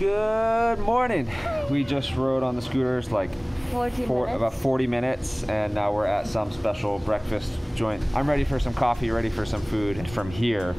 Good morning. We just rode on the scooters like 40 four, about 40 minutes, and now we're at some special breakfast joint. I'm ready for some coffee, ready for some food. And from here,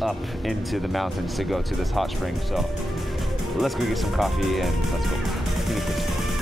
up into the mountains to go to this hot spring. So let's go get some coffee and let's go.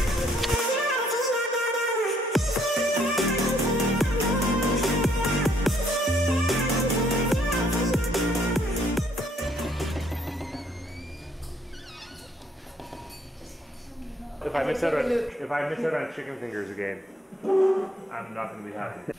I miss out on if I miss out on chicken fingers again, I'm not gonna be happy.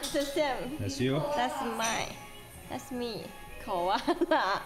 It's the same. That's you? That's mine. That's me. Koala.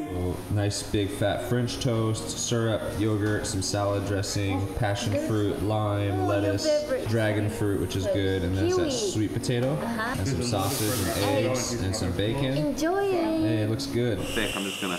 Oh, nice big fat French toast, syrup, yogurt, some salad dressing, passion fruit, lime, oh, lettuce, dragon fruit, which is good, and then that sweet potato, uh-huh. and some sausage and eggs, and some bacon. Enjoy it. Hey, it looks good. I think I'm just gonna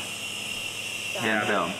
hand down.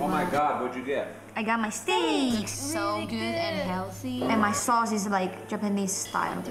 Oh my god, what'd you get? I got my steaks. so good and healthy. And my sauce is like Japanese style.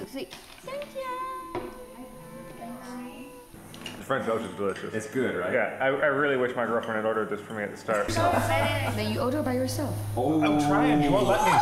French toast is delicious. It's good, right? yeah, I, I really wish my girlfriend had ordered this for me at the start. Then you order by yourself. I'm trying. She won't let me.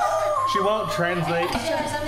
She won't translate.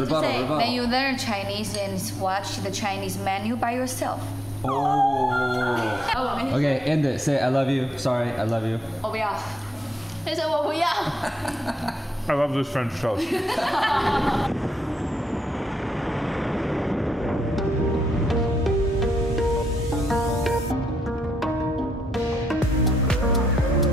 Rebuttal, rebuttal. Then you learn Chinese and watch the Chinese menu by yourself. Oh. Oh, Okay, end it. Say I love you. Sorry, I love you. 我不要。但是我不要。 I love this French toast.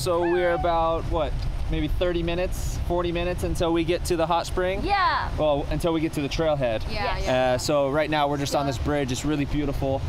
so we're about, what, maybe 30 minutes, 40 minutes until we get to the hot spring? Yeah. Well, until we get to the trailhead. Yeah, uh, so right now we're just on this bridge. It's really beautiful.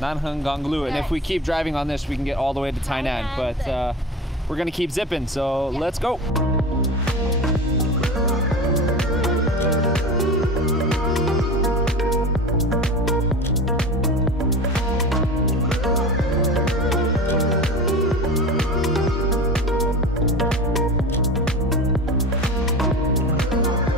Nanhengonglu. And if we keep driving on this, we can get all the way to Tainan. But uh, we're going to keep zipping, so yeah. let's go.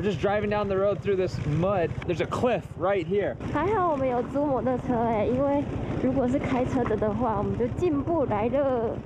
We're just driving down the road through this mud. There's a cliff right here. 还好我们有租摩托车哎，因为如果是开车的的话，我们就进不来了。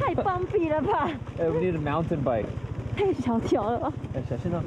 太棒逼了吧！ Hey, we need a mountain bike. 太小条了吧！哎，小心哦。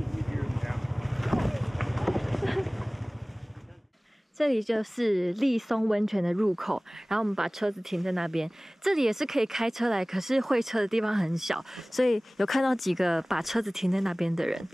这里就是立松温泉的入口，然后我们把车子停在那边。这里也是可以开车来，可是会车的地方很小，所以有看到几个把车子停在那边的人。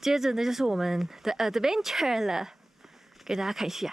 接着呢，就是我们的 adventure 了，给大家看一下。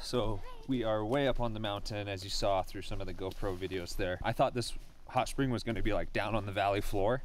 So we are way up on the mountain, as you saw through some of the GoPro videos there. I thought this hot spring was going to be like down on the valley floor.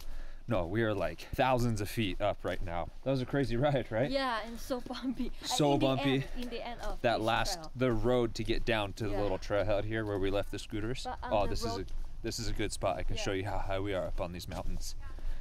No, we are like thousands of feet up right now. That was a crazy ride, right? Yeah, and so bumpy. So in the bumpy. end- in the end of That last trail. the road to get down to the Yeah. little trailhead here where we left the scooters. Um, oh, the this is a this is a good spot. I can show you how high we are up on these mountains.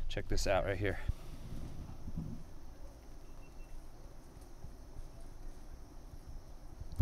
Check this out right here.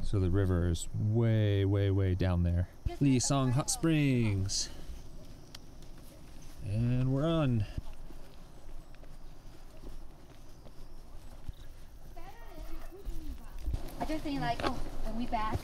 So the river is way, way, way down there. Li Song Hot Springs. And we're on. I just think like, oh, when we back,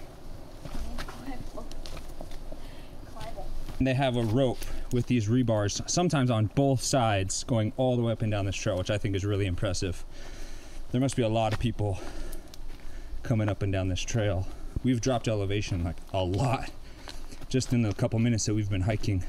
And they have a rope with these rebars, sometimes on both sides, going all the way up and down this trail, which I think is really impressive. There must be a lot of people coming up and down this trail. We've dropped elevation like a lot just in the couple minutes that we've been hiking.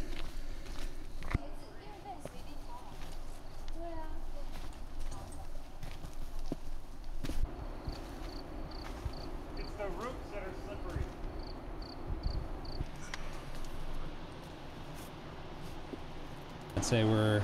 It's the roots that are slippery. I'd say we're,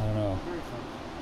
I don't know,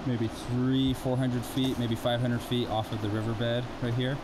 maybe three, 400 feet, maybe 500 feet off of the riverbed right here,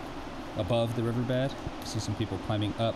above the riverbed. See some people climbing up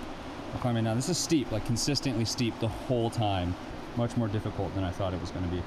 or climbing down. This is steep, like consistently steep the whole time. Much more difficult than I thought it was going to be.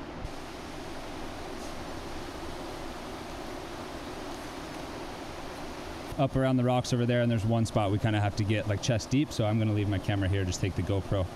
Up around the rocks over there, and there's one spot we kind of have to get like chest deep. So I'm going to leave my camera here, just take the GoPro. You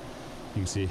can see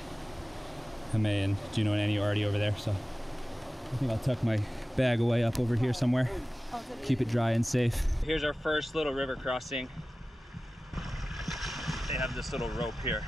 Hame and Juno and Annie are already over there, so I think I'll tuck my bag away up over here somewhere. Keep it dry and safe. Here's our first little river crossing. They have this little rope here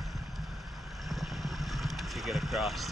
to get across.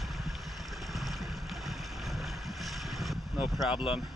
No problem,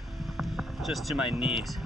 just to my knees.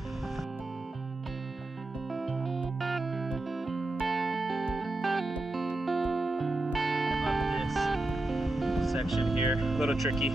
Little tricky.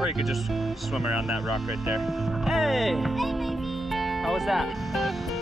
Or you could just swim around that rock right there. Hey! How was that?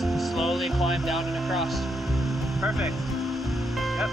Just slowly climb down and across. Perfect. Yep.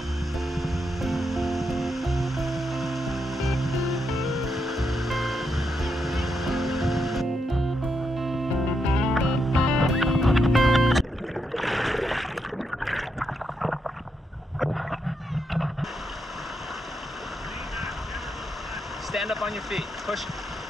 Stand up on your feet. Push.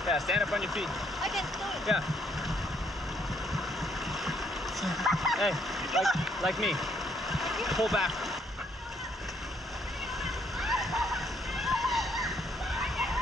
Yeah, stand up on your feet. I can do it. Yeah. Hey, like, like me. Pull back.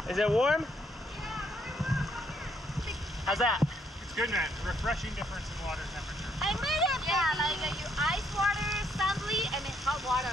Is it warm? How's that? It's good, man. Refreshing difference in water temperature. I made it! Yeah, like uh, you ice water, sandly, and then hot water.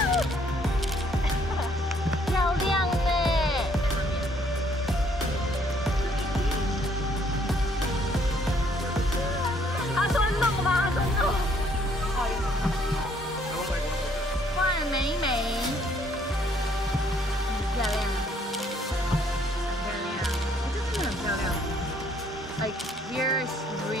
Like here is really,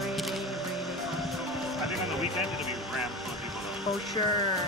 really, really awesome. I think on the weekend it'll be rammed full of people though. For sure.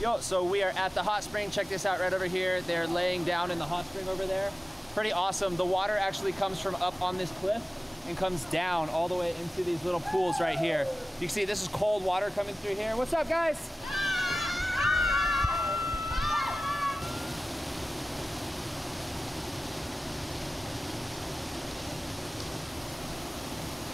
Yo, so we are at the hot spring. Check this out right over here. They're laying down in the hot spring over there. Pretty awesome. The water actually comes from up on this cliff and comes down all the way into these little pools right here. You can see this is cold water coming through here. What's up, guys?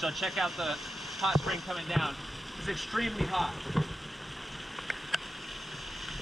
So check out the hot spring coming down. It's extremely hot.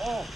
Oh.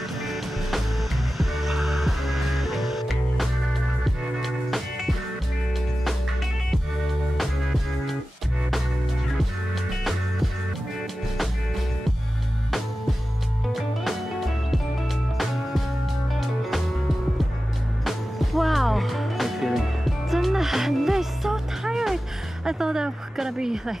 like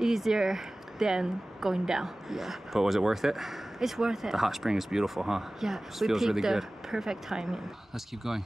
easier than going down. Yeah, But was it worth it? it's worth it. The hot spring is beautiful, huh? Yeah, This we feels picked really the good. perfect timing. Let's keep going.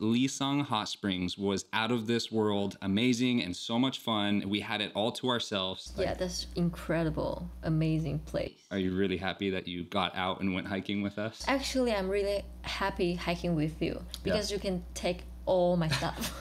Lisong Hot Springs was out of this world, amazing and so much fun. We had it all to ourselves. Like, yeah, that's incredible, amazing place. Are you really happy that you got out and went hiking with us? Actually, I'm really happy hiking with you because you can take all my stuff.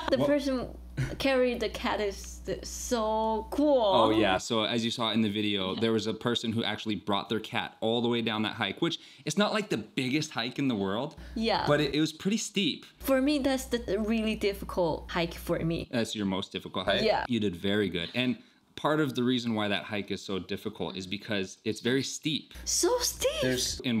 the person carried the cat is so cool. Oh yeah, so as you saw in the video, there was a person who actually brought their cat all the way down that hike, which it's not like the biggest hike in the world, Yeah. but it, it was pretty steep. For me, that's the the really difficult hike for me. That's your most difficult hike. Yeah. You did very good. And part of the reason why that hike is so difficult is because it's very steep. So steep. There's in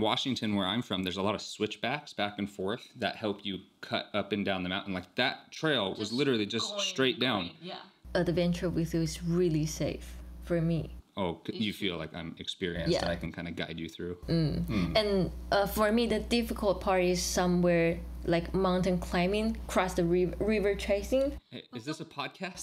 Washington where I'm from, there's a lot of switchbacks back and forth that help you cut up and down the mountain. Like that trail was literally just straight down. Yeah. Adventure with you is really safe for me oh you feel like i'm experienced yeah. i can kind of guide you through? Mm. Mm. and uh, for me the difficult part is somewhere like mountain climbing cross the river, river tracing. Hey, is this a podcast?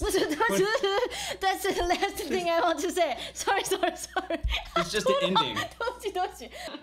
That's the last thing i want to say. Sorry sorry sorry. It's just the ending.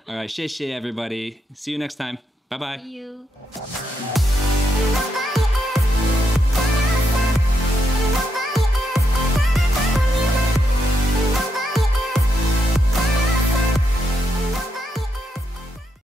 All right 谢谢 everybody. See you next time. Bye bye see you.